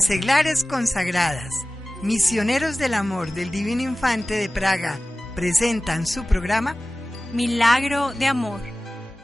Las seglares consagradas, misioneros del amor del Divino Infante de Praga, presentan su programa Milagro de Amor,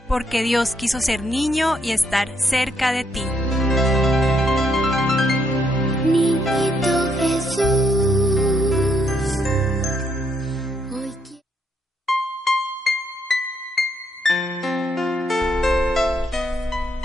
porque Dios quiso ser niño y estar cerca de ti. Niñito Jesús, hoy.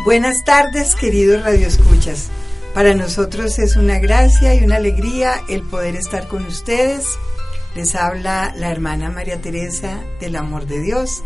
Buenas tardes, queridos radioescuchas. Para nosotros es una gracia y una alegría el poder estar con ustedes. Les habla la hermana María Teresa del Amor de Dios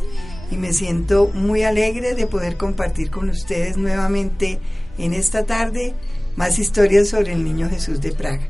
y me siento muy alegre de poder compartir con ustedes nuevamente en esta tarde más historias sobre el niño Jesús de Praga.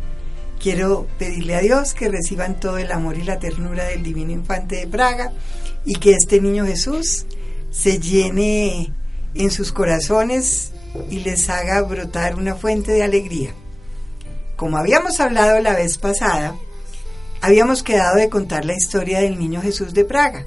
Quiero pedirle a Dios que reciban todo el amor y la ternura del Divino Infante de Praga y que este niño Jesús se llene en sus corazones y les haga brotar una fuente de alegría. Como habíamos hablado la vez pasada, habíamos quedado de contar la historia del niño Jesús de Praga.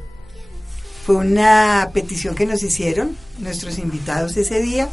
Fue una petición que nos hicieron nuestros invitados ese día,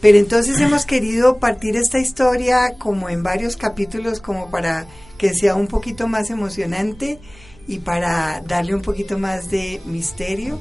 pero entonces hemos querido partir esta historia como en varios capítulos como para que sea un poquito más emocionante y para darle un poquito más de misterio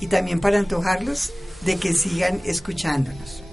y también para antojarlos de que sigan escuchándonos.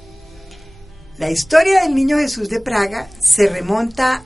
La historia del niño Jesús de Praga se remonta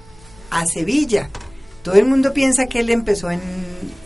a Sevilla. Todo el mundo piensa que él empezó en,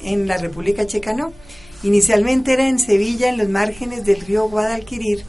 en la República Checa, no. Inicialmente era en Sevilla, en los márgenes del río Guadalquivir.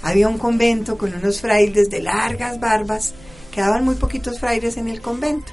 Había un convento con unos frailes de largas barbas. Quedaban muy poquitos frailes en el convento.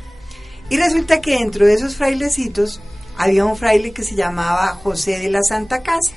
Y resulta que dentro de esos frailecitos había un fraile que se llamaba José de la Santa Casa.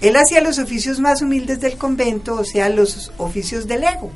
Él hacía los oficios más humildes del convento, o sea, los oficios del ego.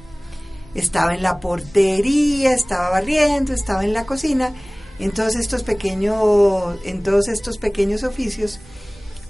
Estaba en la portería, estaba barriendo, estaba en la cocina, en todos estos pequeños, en todos estos pequeños oficios.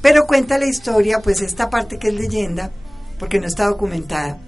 Pero cuenta la historia, pues esta parte que es leyenda, porque no está documentada,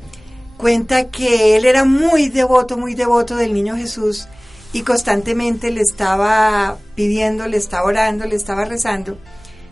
cuenta que él era muy devoto, muy devoto del niño Jesús y constantemente le estaba pidiendo, le estaba orando, le estaba rezando.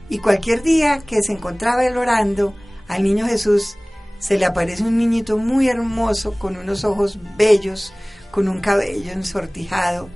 Y cualquier día que se encontraba él orando al niño Jesús, se le aparece un niñito muy hermoso, con unos ojos bellos, con un cabello ensortijado,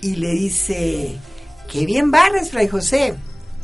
y le dice, qué bien barres, Fray José,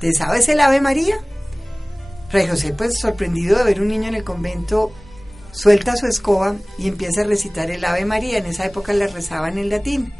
¿te sabes el Ave María? Fray José, pues sorprendido de ver un niño en el convento, suelta su escoba y empieza a recitar el Ave María. En esa época la rezaban en latín.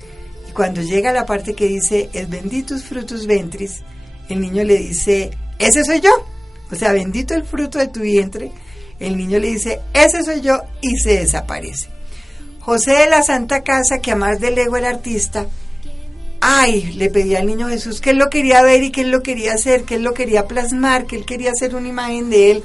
Y cuando llega a la parte que dice, es benditus frutus ventris, el niño le dice, ese soy yo. O sea, bendito el fruto de tu vientre. El niño le dice, ese soy yo y se desaparece. José de la Santa Casa, que a más del ego era artista, ay, le pedía al niño Jesús que él lo quería ver y que él lo quería hacer, que él lo quería plasmar, que él quería hacer una imagen de él.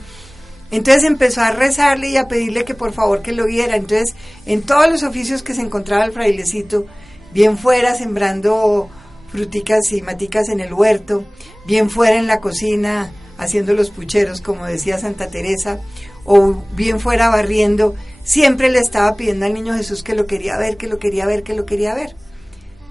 Entonces empezó a rezarle y a pedirle que por favor que lo viera. Entonces, en todos los oficios que se encontraba el frailecito, bien fuera sembrando fruticas y maticas en el huerto, bien fuera en la cocina haciendo los pucheros, como decía Santa Teresa, o bien fuera barriendo, siempre le estaba pidiendo al niño Jesús que lo quería ver, que lo quería ver, que lo quería ver.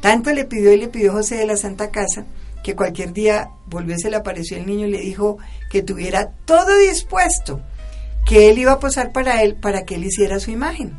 Tanto le pidió y le pidió José de la Santa Casa que cualquier día volvió se le apareció el niño y le dijo que tuviera todo dispuesto, que él iba a posar para él para que él hiciera su imagen.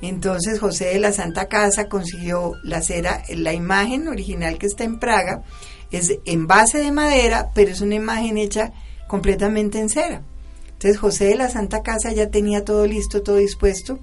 Entonces José de la Santa Casa consiguió la cera, la imagen original que está en Praga, es en base de madera, pero es una imagen hecha completamente en cera. Entonces José de la Santa Casa ya tenía todo listo, todo dispuesto,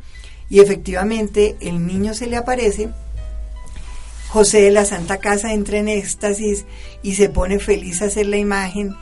y efectivamente el niño se le aparece. José de la Santa Casa entra en éxtasis y se pone feliz a hacer la imagen.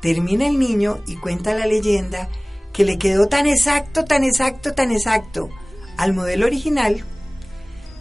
Termina el niño y cuenta la leyenda que le quedó tan exacto, tan exacto, tan exacto al modelo original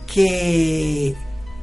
que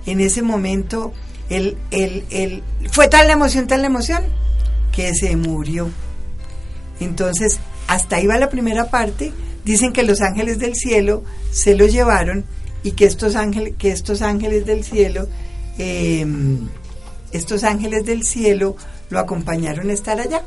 en ese momento él, él, él, fue tal la emoción, tal la emoción, que se murió. Entonces, hasta ahí va la primera parte. Dicen que los ángeles del cielo se lo llevaron y que estos ángeles, que estos ángeles del cielo, eh, estos ángeles del cielo lo acompañaron a estar allá.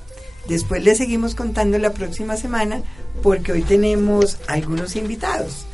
Después le seguimos contando la próxima semana porque hoy tenemos algunos invitados.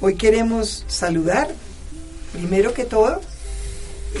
Hoy queremos saludar, primero que todo,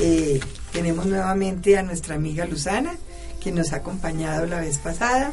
eh, tenemos nuevamente a nuestra amiga Luzana, que nos ha acompañado la vez pasada.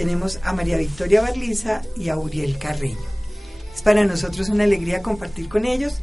Tenemos a María Victoria Barliza y a Uriel Carreño. Es para nosotros una alegría compartir con ellos.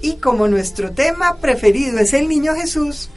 Y como nuestro tema preferido es el niño Jesús,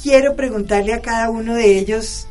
quiero preguntarle a cada uno de ellos,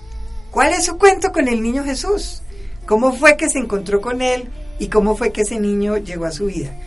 ¿cuál es su cuento con el niño Jesús? ¿Cómo fue que se encontró con él y cómo fue que ese niño llegó a su vida?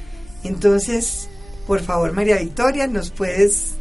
Entonces, por favor, María Victoria, ¿nos puedes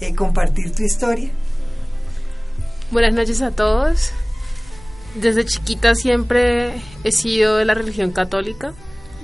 eh, compartir tu historia? Buenas noches a todos. Desde chiquita siempre he sido de la religión católica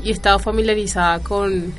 y he estado familiarizada con,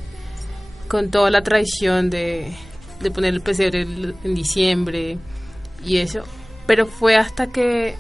con toda la tradición de, de poner el pesebre en diciembre y eso. Pero fue hasta que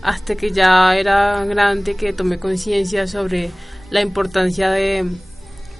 hasta que ya era grande que tomé conciencia sobre la importancia de,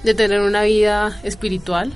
de tener una vida espiritual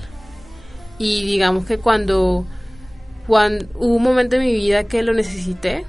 y digamos que cuando, cuando hubo un momento en mi vida que lo necesité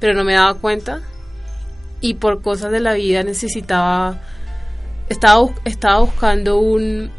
pero no me daba cuenta y por cosas de la vida necesitaba estaba, estaba buscando un,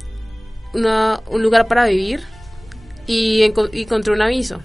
un lugar para vivir y, encontré un aviso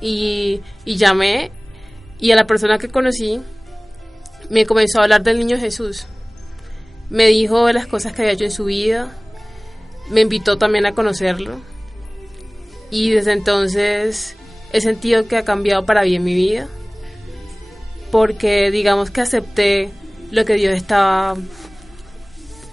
y, y llamé y a la persona que conocí me comenzó a hablar del niño Jesús. Me dijo de las cosas que había hecho en su vida. Me invitó también a conocerlo. Y desde entonces he sentido que ha cambiado para bien mi vida. Porque digamos que acepté lo que Dios estaba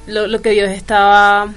lo, lo que Dios estaba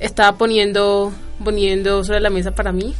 estaba poniendo poniendo sobre la mesa para mí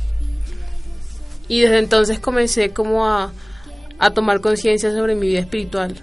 y desde entonces comencé como a, tomar conciencia sobre mi vida espiritual.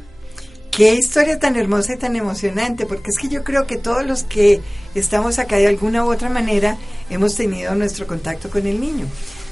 Qué historia tan hermosa y tan emocionante, porque es que yo creo que todos los que estamos acá de alguna u otra manera hemos tenido nuestro contacto con el niño.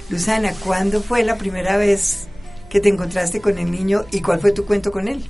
Luzana, ¿cuándo fue la primera vez que te encontraste con el niño y cuál fue tu cuento con él?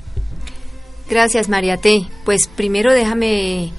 Gracias, María T. Pues primero déjame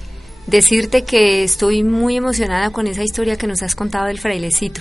decirte que estoy muy emocionada con esa historia que nos has contado del frailecito.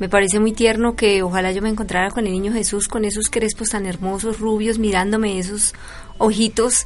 Me parece muy tierno que ojalá yo me encontrara con el niño Jesús, con esos crespos tan hermosos, rubios, mirándome esos ojitos.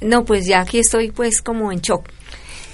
No, pues ya aquí estoy pues como en shock.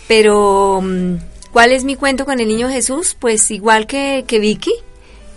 Pero, mm, ¿cuál es mi cuento con el niño Jesús? Pues igual que, que Vicky,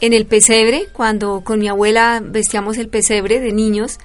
en el pesebre, cuando con mi abuela vestíamos el pesebre de niños,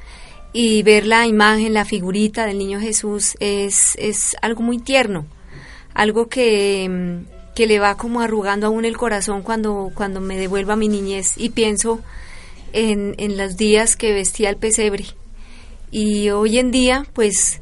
y ver la imagen, la figurita del niño Jesús es, es algo muy tierno, algo que mm, que le va como arrugando aún el corazón cuando, cuando me devuelva mi niñez y pienso en, en los días que vestía el pesebre. Y hoy en día, pues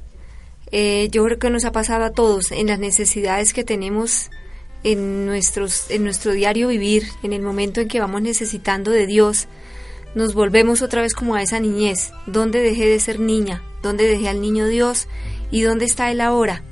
eh, yo creo que nos ha pasado a todos en las necesidades que tenemos en, nuestros, en nuestro diario vivir, en el momento en que vamos necesitando de Dios, nos volvemos otra vez como a esa niñez, donde dejé de ser niña, donde dejé al niño Dios y dónde está Él ahora.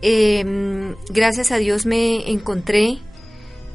Eh, gracias a Dios me encontré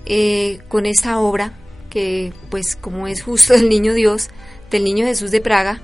eh, con esta obra que pues como es justo el niño Dios, del niño Jesús de Praga,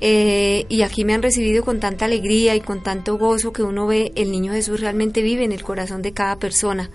eh, y aquí me han recibido con tanta alegría y con tanto gozo que uno ve el niño Jesús realmente vive en el corazón de cada persona.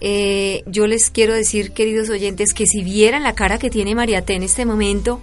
Eh, yo les quiero decir, queridos oyentes, que si vieran la cara que tiene María T en este momento,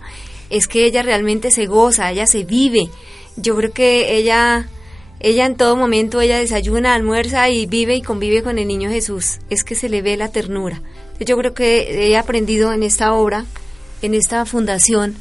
es que ella realmente se goza, ella se vive. Yo creo que ella ella en todo momento, ella desayuna, almuerza y vive y convive con el niño Jesús. Es que se le ve la ternura. Yo creo que he aprendido en esta obra, en esta fundación,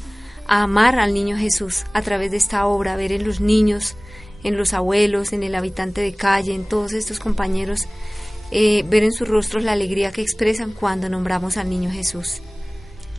amar al niño Jesús a través de esta obra, ver en los niños, en los abuelos, en el habitante de calle, en todos estos compañeros, eh, ver en sus rostros la alegría que expresan cuando nombramos al niño Jesús.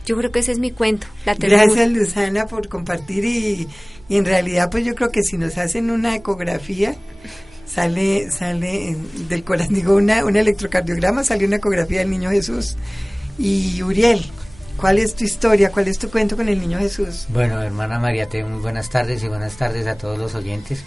Yo creo que ese es mi cuento. La Gracias, Luzana, por compartir y, y en realidad, pues yo creo que si nos hacen una ecografía, sale sale del corazón, digo, una, un electrocardiograma, sale una ecografía del niño Jesús. Y Uriel, ¿cuál es tu historia? ¿Cuál es tu cuento con el niño Jesús? Bueno, hermana María, te muy buenas tardes y buenas tardes a todos los oyentes.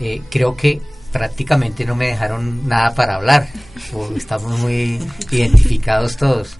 Eh, creo que prácticamente no me dejaron nada para hablar, estamos muy identificados todos.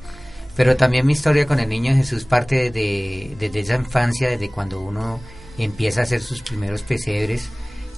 Pero también mi historia con el niño Jesús parte de, desde esa infancia, desde cuando uno empieza a hacer sus primeros pesebres.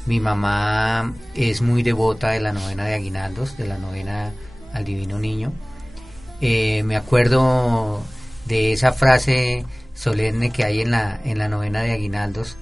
Mi mamá es muy devota de la novena de aguinaldos, de la novena al Divino Niño. Eh, me acuerdo de esa frase solemne que hay en la, en la novena de aguinaldos.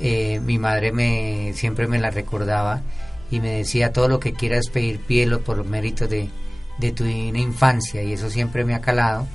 Eh, mi madre me, siempre me la recordaba y me decía todo lo que quieras pedir, pídelo por los méritos de, de tu divina infancia y eso siempre me ha calado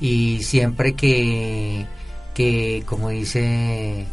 y siempre que, que como dice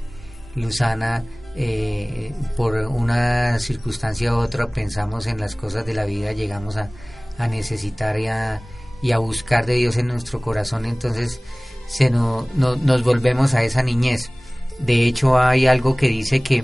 Luzana, eh, por una circunstancia u otra pensamos en las cosas de la vida, llegamos a, a necesitar y a, y a buscar de Dios en nuestro corazón, entonces se no, no- nos volvemos a esa niñez. De hecho, hay algo que dice que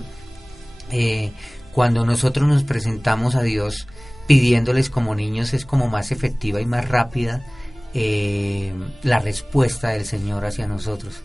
eh, cuando nosotros nos presentamos a Dios pidiéndoles como niños es como más efectiva y más rápida eh, la respuesta del Señor hacia nosotros.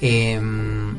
Em,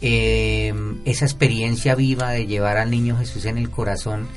em, esa experiencia viva de llevar al niño Jesús en el corazón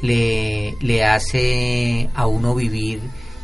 le, le hace a uno vivir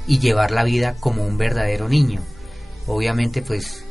y llevar la vida como un verdadero niño. Obviamente pues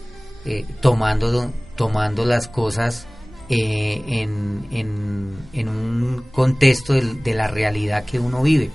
eh, tomando, tomando las cosas eh, en, un contexto de, la realidad que uno vive.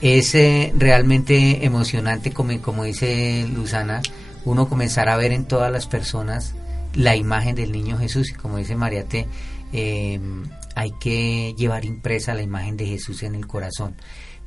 Es eh, realmente emocionante, como, como dice Luzana, uno comenzar a ver en todas las personas la imagen del niño Jesús. Y como dice Mariate, eh, hay que llevar impresa la imagen de Jesús en el corazón.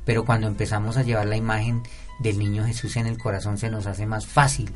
Pero cuando empezamos a llevar la imagen del niño Jesús en el corazón se nos hace más fácil.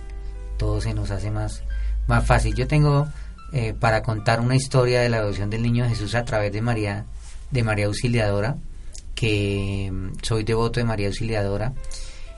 Todo se nos hace más, más fácil. Yo tengo eh, para contar una historia de la devoción del niño Jesús a través de María, de María Auxiliadora, que mm, soy devoto de María Auxiliadora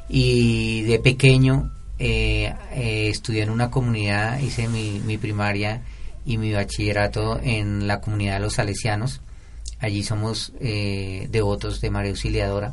y de pequeño eh, eh, estudié en una comunidad, hice mi primaria y mi bachillerato en la comunidad de los salesianos. Allí somos eh, devotos de María Auxiliadora.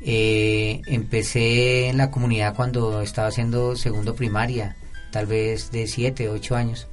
Eh, empecé en la comunidad cuando estaba haciendo segundo primaria, tal vez de 7, 8 años.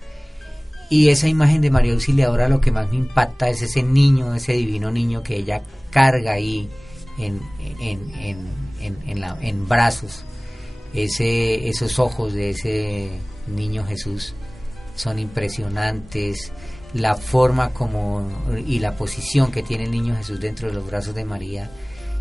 Y esa imagen de María Auxiliadora lo que más me impacta es ese niño, ese divino niño que ella carga ahí en, en, en, en, brazos. Ese, esos ojos de ese niño Jesús son impresionantes. La forma como y la posición que tiene el niño Jesús dentro de los brazos de María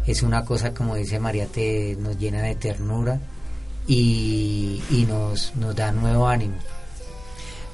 es una cosa, como dice María, te, nos llena de ternura y, nos, nos da nuevo ánimo.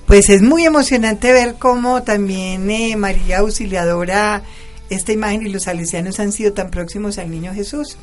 Pues es muy emocionante ver cómo también eh, María Auxiliadora, esta imagen y los salesianos han sido tan próximos al niño Jesús.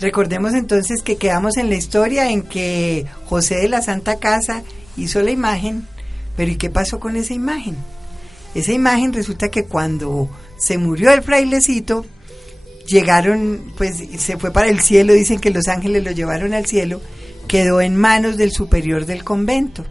Recordemos entonces que quedamos en la historia en que José de la Santa Casa hizo la imagen, pero ¿y qué pasó con esa imagen? Esa imagen resulta que cuando se murió el frailecito, llegaron, pues se fue para el cielo, dicen que los ángeles lo llevaron al cielo, quedó en manos del superior del convento.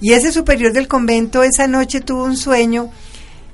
Y ese superior del convento esa noche tuvo un sueño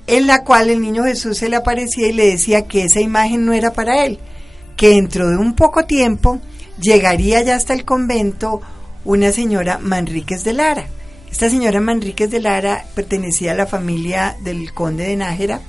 en la cual el niño Jesús se le aparecía y le decía que esa imagen no era para él, que dentro de un poco tiempo llegaría ya hasta el convento una señora Manríquez de Lara. Esta señora Manríquez de Lara pertenecía a la familia del conde de Nájera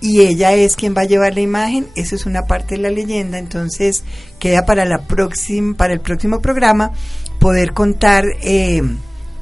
y ella es quien va a llevar la imagen, eso es una parte de la leyenda, entonces queda para la próxima, para el próximo programa poder contar, eh,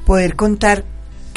poder contar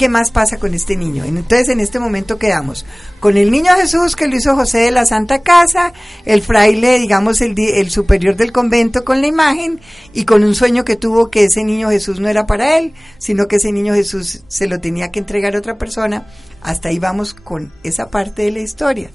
qué más pasa con este niño. Entonces en este momento quedamos con el niño Jesús que lo hizo José de la Santa Casa, el fraile, digamos el, el superior del convento con la imagen y con un sueño que tuvo que ese niño Jesús no era para él, sino que ese niño Jesús se lo tenía que entregar a otra persona. Hasta ahí vamos con esa parte de la historia.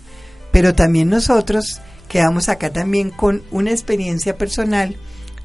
Pero también nosotros quedamos acá también con una experiencia personal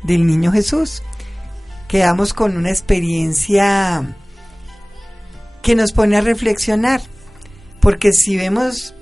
del niño Jesús. Quedamos con una experiencia que nos pone a reflexionar. Porque si vemos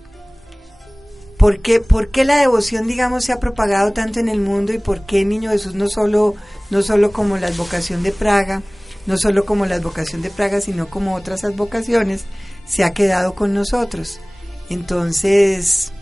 por qué, la devoción, digamos, se ha propagado tanto en el mundo y por qué el niño Jesús no solo, no solo como la advocación de Praga, no solo como la advocación de Praga, sino como otras advocaciones, se ha quedado con nosotros. Entonces,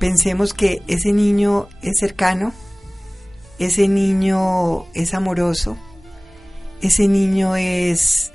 pensemos que ese niño es cercano, ese niño es amoroso, ese niño es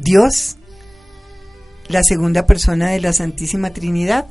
Dios, la segunda persona de la Santísima Trinidad,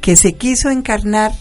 que se quiso encarnar,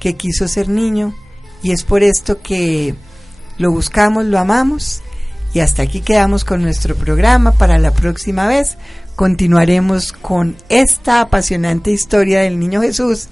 que quiso ser niño, y es por esto que lo buscamos, lo amamos, y hasta aquí quedamos con nuestro programa. Para la próxima vez continuaremos con esta apasionante historia del niño Jesús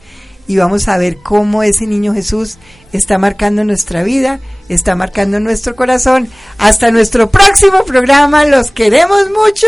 y vamos a ver cómo ese niño Jesús está marcando nuestra vida, está marcando nuestro corazón. Hasta nuestro próximo programa, los queremos mucho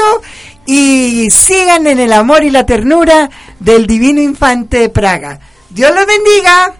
y sigan en el amor y la ternura del Divino Infante de Praga. Dios los bendiga.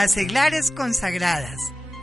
Las seglares consagradas,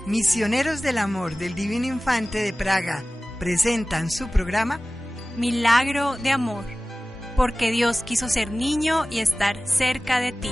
misioneros del amor del Divino Infante de Praga, presentan su programa Milagro de Amor, porque Dios quiso ser niño y estar cerca de ti.